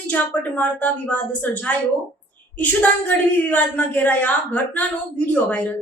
મારતા વિવાદ સર્જાયો. ઈશુદાન ગઢવી વિવાદમાં ઘેરાયા. ઘટનાનો વીડિયો વાયરલ.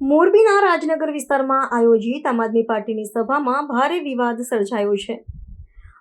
મોરબીના રાજનગર વિસ્તારમાં આયોજિત આમ આદમી પાર્ટીની સભામાં ભારે વિવાદ સર્જાયો છે.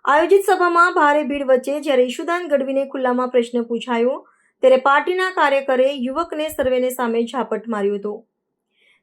આયોજિત સભામાં ભારે ભીડ વચ્ચે જ્યારે ઈશુદાન ગઢવીને ખુલ્લામાં પ્રશ્ન પૂછાયો, ત્યારે પાર્ટીના કાર્યકરે યુવકને સર્વેને સામે ઝાપટ માર્યો હતો.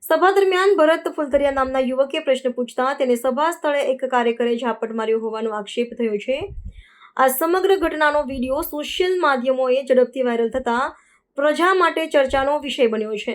સભા દરમિયાન ભરત ફુલતરિયા નામના યુવકે પ્રશ્ન પૂછતા તેને સભા સ્થળે એક કાર્યકરે ઝાપટ માર્યો હોવાનો આક્ષેપ થયો છે. આ સમગ્ર ઘટનાનો વીડિયો સોશિયલ માધ્યમોએ ઝડપથી વાયરલ થતા પ્રજા માટે ચર્ચાનો વિષય બન્યો છે.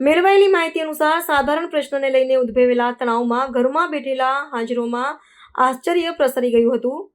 મેળવાયેલી માહિતી અનુસાર સાધારણ પ્રશ્નને લઈને ઉદ્ભવેલા તણાવમાં ઘરમાં બેઠેલા હાજરોમાં આશ્ચર્ય પ્રસરી ગયું હતું.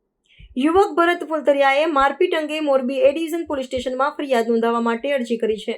યુવક ભરત ફુલતરિયાએ મારપીટ અંગે મોરબી એ ડિવિઝન પોલીસ સ્ટેશનમાં ફરિયાદ નોંધાવવા માટે અરજી કરી છે.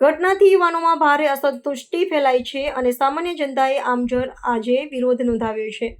ઘટનાથી યુવાનોમાં ભારે અસંતુષ્ટિ ફેલાઈ છે અને સામાન્ય જનતાએ આમજર આજે વિરોધ નોંધાવ્યો છે.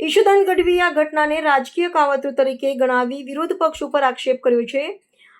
ઈશુદાન ગઢવીએ આ ઘટનાને રાજકીય કાવતરું તરીકે ગણાવી વિરોધ પક્ષ ઉપર આક્ષેપ કર્યો છે.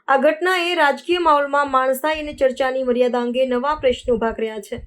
આ ઘટનાએ રાજકીય માહોલમાં માણસાઈ અને ચર્ચાની મર્યાદા અંગે નવા પ્રશ્નો ઊભા કર્યા છે.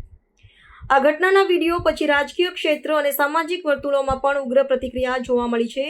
આ ઘટનાના વીડિયો પછી રાજકીય ક્ષેત્ર અને સામાજિક વર્તુળોમાં પણ ઉગ્ર પ્રતિક્રિયા જોવા મળી છે.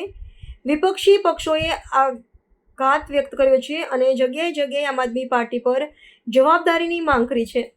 વિપક્ષી પક્ષોએ આઘાત વ્યક્ત કર્યો છે અને જગ્યાએ જગ્યાએ આમ આદમી પાર્ટી પર જવાબદારીની માંગ કરી છે.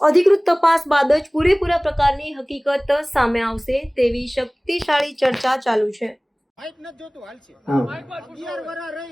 અધિકૃત તપાસ બાદ જ પૂરેપૂરા પ્રકારની હકીકત સામે આવશે તેવી શક્તિશાળી ચર્ચા ચાલુ છે.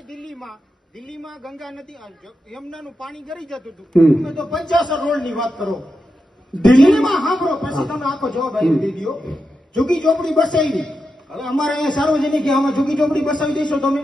દિલ્હીમાં. દિલ્હીમાં ગંગા નદી યમુનાનું પાણી ગરી જતું હતું. તમે તો પંચાસર રોડની વાત કરો. દિલ્હીમાં સાંભળો પછી તમે આખો જવાબ આવી દઈ દો ઝુકી ચોપડી બસાવી હવે અમારે અહીંયા સાર્વજનિક આમાં ઝુકી ચોપડી બસાવી દેશો તમે.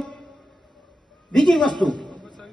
બીજી વસ્તુ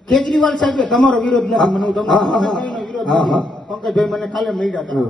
કેજરીવાલ સાહેબે તમારો વિરોધ નથી મને તમને હા, હા, હા. પંકજભાઈનો વિરોધ નથી. હા. પંકજભાઈ મને કાલે મળ્યા હતા.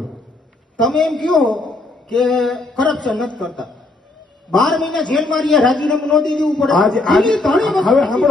તમે એમ કહો કે કરપ્શન નથી કરતા. બાર મહિના જેલમાં રહ્યા રાજીનામું ન દઈ દેવું પડે. આજે હવે સાંભળો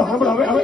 સાંભળો હવે હવે.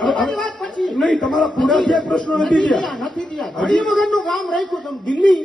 નહીં તમારા પૂરા થયા પ્રશ્નો નથી થયા. નથી થયા. ઘણી વગરનું કામ રાખ્યું તમે. દિલ્હી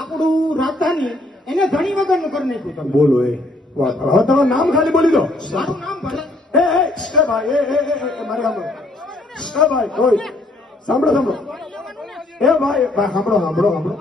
આપણું રાજધાની એને ઘણી વગરનું કરી નાખ્યું તમે. બોલો એ વાત. હવે તમારું નામ ખાલી બોલી દો. મારું નામ ભલે. એ એ ભાઈ એ એ મારે સાંભળો. ભાઈ સાંભળો સાંભળો. એ ભાઈ ભાઈ સાંભળો સાંભળો સાંભળો.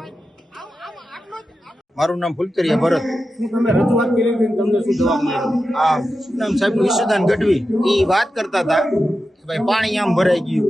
મારું નામ ફુલકરિયા ભરત. તમે રજૂઆત કરી હતી તમને શું જવાબ મળ્યો? આ શું સાહેબ ઈશુદાન ગઢવી. એ વાત કરતા હતા કે ભાઈ પાણી આમ ભરાઈ ગયું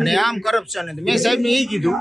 અને આમ કરપ્શન મેં સાહેબને એ કીધું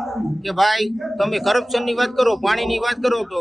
કે ભાઈ તમે કરપ્શનની વાત કરો પાણીની વાત કરો તો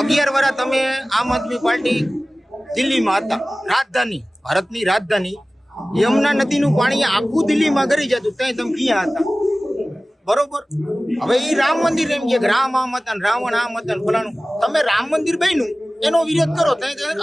અગિયાર વર્ષ તમે આમ આદમી પાર્ટી દિલ્હીમાં હતા. રાજધાની ભારતની રાજધાની. યમુના નદીનું પાણી આખું દિલ્હીમાં ગરી જતું. ત્યાં તમે ક્યાં હતા? બરોબર? હવે એ રામ મંદિર એમ કે રામ આમ હતા રાવણ આમ હતા ફલાણું. તમે રામ મંદિર બન્યું, એનો વિરોધ કરો.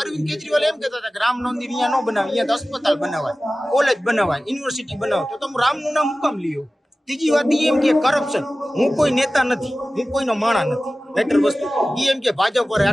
અરવિંદ કેજરીવાલ એમ કહેતા હતા કે રામ મંદિર અહીંયા ન બનાવે અહીંયા અસ્પતાલ બનાવાય કોલેજ બનાવાય યુનિવર્સિટી બનાવો તો તમે રામનું નામ હુકમ લ્યો. ત્રીજી વાત એમ કે કરપ્શન હું કોઈ નેતા નથી, હું કોઈનો માણા નથી. બેટર વસ્તુ એ એમ કે ભાજપ પર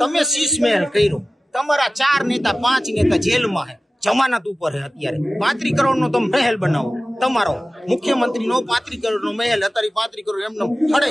તમે શીશ મહેલ કર્યો. તમારા ચાર નેતા, પાંચ નેતા જેલમાં હે, જમાનત ઉપર હે અત્યારે. પાંત્રી કરોડનો તમે મહેલ બનાવો. તમારો મુખ્યમંત્રીનો પાંત્રી કરોડનો મહેલ અત્યારે પાંત્રી કરોડ એમનો ફળે.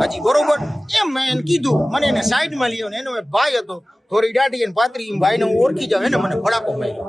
હજી, બરોબર? એમ મેં એને કીધું. મને એને સાઈડમાં ને, એનો ભાઈ હતો થોડી દાઢી અને પાંત્રી ભાઈને હું ઓળખી જાઉં, એને મને ફડાકો માર્યો.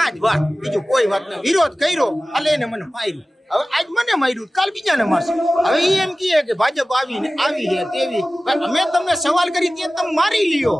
આ જ વાત, બીજું કોઈ વાત નહીં વિરોધ કર્યો એટલે એને મને માર્યું. હવે આજ મને માર્યું, કાલ બીજાને મારશે. હવે એ એમ કહે કે ભાજપ આવીને આવી છે તેવી. અમે તમને સવાલ કરી ત્યાં તમે મારી લ્યો.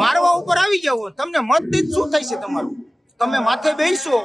મારવા ઉપર આવી જાવ તમને મત શું થાય છે તમારું? તમે માથે બેસો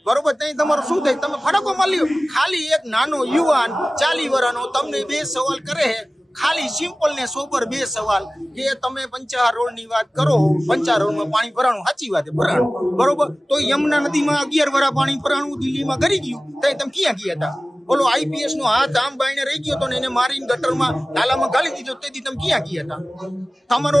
બરોબર? ત્યાં તમારું શું થાય? તમે ફરકો મળ્યો ખાલી એક નાનો યુવાન ચાલી વર્ષનો તમને બે સવાલ કરે છે. ખાલી સિમ્પલ ને સોબર બે સવાલ. કે તમે પંચાર રોડની વાત કરો પંચાર રોડમાં પાણી ભરાણું, સાચી વાત ભરાણું. બરોબર? તો યમુના નદીમાં અગિયાર વરા પાણી ભરાણું દિલ્હીમાં કરી ગયું. ત્યાં તમે ક્યાં ગયા હતા? બોલો આઈપીએસ નો હાથ આમ બાઈને રહી ગયો તો ને એને મારીને ગટરમાં નાલામાં ગાળી દીધો. તેથી તમે ક્યાં ગયા હતા? તમારો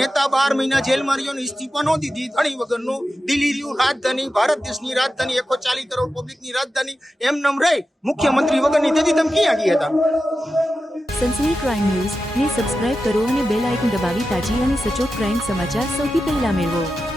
નેતા બાર મહિના જેલમાં રહ્યો ને ઇસ્તીફા નો દીધી. ધણી વગરનું દિલ્હી રહ્યું રાજધાની, ભારત દેશની રાજધાની એકસો ચાલીસ કરોડ પબ્લિકની રાજધાની, એમ નમ રહી મુખ્યમંત્રી વગરની. તેથી તમે ક્યાં ગયા હતા? સનસની ક્રાઇમ ન્યૂઝ. ને સબસ્ક્રાઇબ કરો અને બેલ આઇકન દબાવી તાજી અને સચોટ ક્રાઇમ સમાચાર સૌથી પહેલા મેળવો.